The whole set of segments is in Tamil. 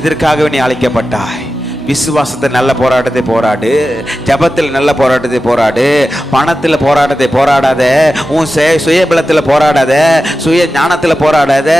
இதற்காகவே நீ அழைக்கப்பட்டாய். விசுவாசத்தை நல்ல போராட்டத்தை போராடு. ஜபத்தில் நல்ல போராட்டத்தை போராடு. பணத்தில் போராட்டத்தை போராடாத. உன் சுய சுயபலத்தில் போராடாத. சுய ஞானத்தில் போராடாத.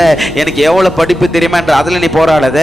எனக்கு எவ்வளோ படிப்பு தெரியுமான்ற அதில் நீ போராடாத.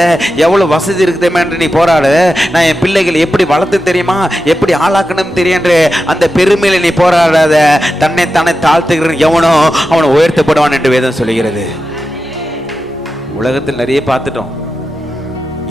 எவ்வளோ வசதி இருக்குதுமான்ற நீ போராடு. நான் என் பிள்ளைகளை எப்படி வளர்த்து தெரியுமா? எப்படி ஆளாக்கணும் தெரியுன்ற அந்த பெருமையில் நீ போராடாத. தன்னை தானே தாழ்த்துகிற எவனோ அவனை உயர்த்தப்படுவான் என்று வேதம் சொல்லுகிறது. உலகத்தில் நிறைய பார்த்துட்டோம்.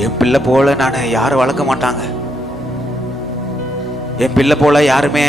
என் பிள்ளை போல நான் யாரும் வளர்க்க மாட்டாங்க. என் பிள்ளை போல யாருமே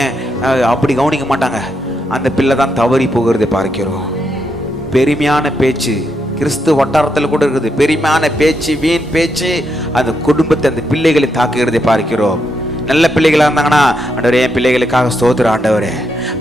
அப்படி கவனிக்க மாட்டாங்க. அந்த பிள்ளை தான் தவறி போகிறதை பார்க்கிறோம். பெருமையான பேச்சு கிறிஸ்து வட்டாரத்தில் கூட இருக்குது. பெருமையான பேச்சு வீண் பேச்சு அந்த குடும்பத்தை அந்த பிள்ளைகளை தாக்குகிறதை பார்க்கிறோம். நல்ல பிள்ளைகளாக இருந்தாங்கன்னா ஆண்டவர் என் பிள்ளைகளுக்காக ஸ்தோத்திர ஆண்டவரே.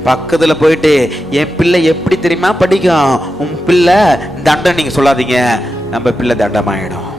பக்கத்தில் போயிட்டு என் பிள்ளை எப்படி தெரியுமா படிக்கும்? உன் பிள்ளை தண்டம் நீங்கள் சொல்லாதீங்க. நம்ம பிள்ளை தண்டமாயிடும்.